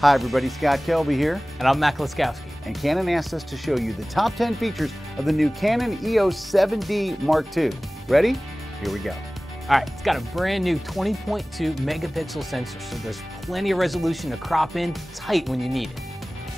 Hi everybody, Scott Kelby here. And I'm Matt Kloskowski. And Canon asked us to show you the top 10 features of the new Canon EOS 7D Mark II. Ready? Here we go. All right, it's got a brand new 20.2 megapixel sensor, so there's plenty of resolution to crop in tight when you need it.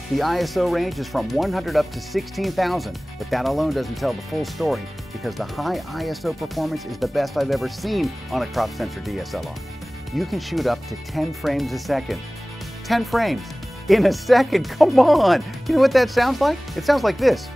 The ISO range is from 100 up to 16,000, but that alone doesn't tell the full story because the high ISO performance is the best I've ever seen on a crop sensor DSLR. You can shoot up to 10 frames a second. 10 frames in a second, come on! You know what that sounds like? It sounds like this.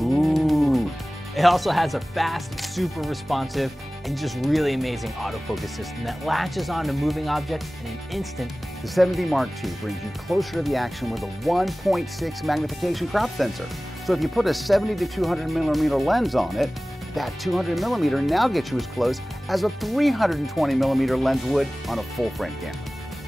Ooh. It also has a fast, super responsive, and just really amazing autofocus system that latches on to moving objects in an instant. The 7D Mark II brings you closer to the action with a 1.6 magnification crop sensor. So if you put a 70 to 200 millimeter lens on it, that 200 millimeter now gets you as close as a 320 millimeter lens would on a full frame camera.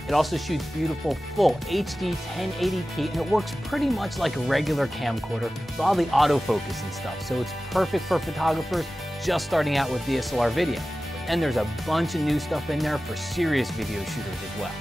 It also shoots beautiful full HD 1080p and it works pretty much like a regular camcorder with all the autofocus and stuff. So it's perfect for photographers just starting out with DSLR video. And there's a bunch of new stuff in there for serious video shooters as well.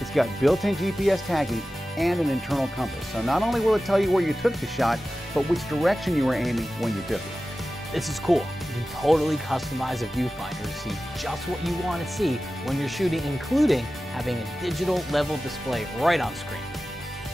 It's got built-in GPS tagging and an internal compass. So not only will it tell you where you took the shot, but which direction you were aiming when you took it. This is cool. You can totally customize a viewfinder to see just what you want to see when you're shooting, including having a digital level display right on screen.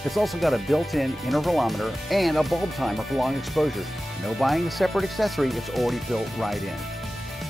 It's also got a built-in intervalometer and a bulb timer for long exposures. No buying a separate accessory, it's already built right in.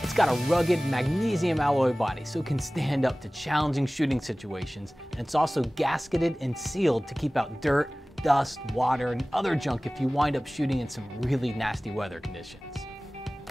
It's got a rugged magnesium alloy body so it can stand up to challenging shooting situations. And it's also gasketed and sealed to keep out dirt, dust, water, and other junk if you wind up shooting in some really nasty weather conditions.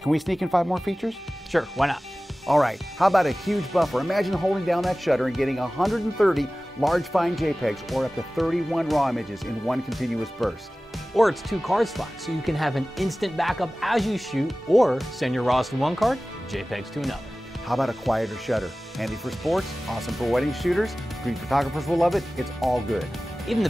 Can we sneak in five more features? Sure, why not? All right, how about a huge buffer? Imagine holding down that shutter and getting 130 large fine JPEGs or up to 31 RAW images in one continuous burst. Or it's two card slots, so you can have an instant backup as you shoot, or send your RAWs to one card, JPEGs to another. How about a quieter shutter? Handy for sports, awesome for wedding shooters, street photographers will love it, it's all good. Even the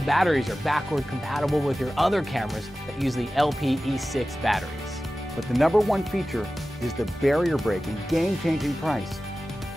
batteries are backward compatible with your other cameras that use the LPE6 batteries. But the number one feature is the barrier-breaking, game-changing price.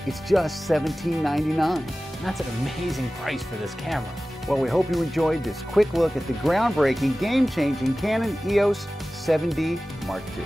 It's just $17.99. That's an amazing price for this camera. Well, we hope you enjoyed this quick look at the groundbreaking, game-changing Canon EOS 7D Mark II.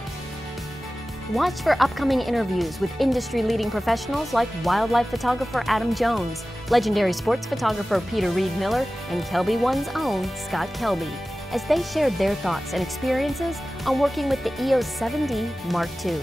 Watch for upcoming interviews with industry-leading professionals like wildlife photographer Adam Jones, legendary sports photographer Peter Read Miller, and Kelby One's own Scott Kelby as they shared their thoughts and experiences on working with the EOS 7D Mark II.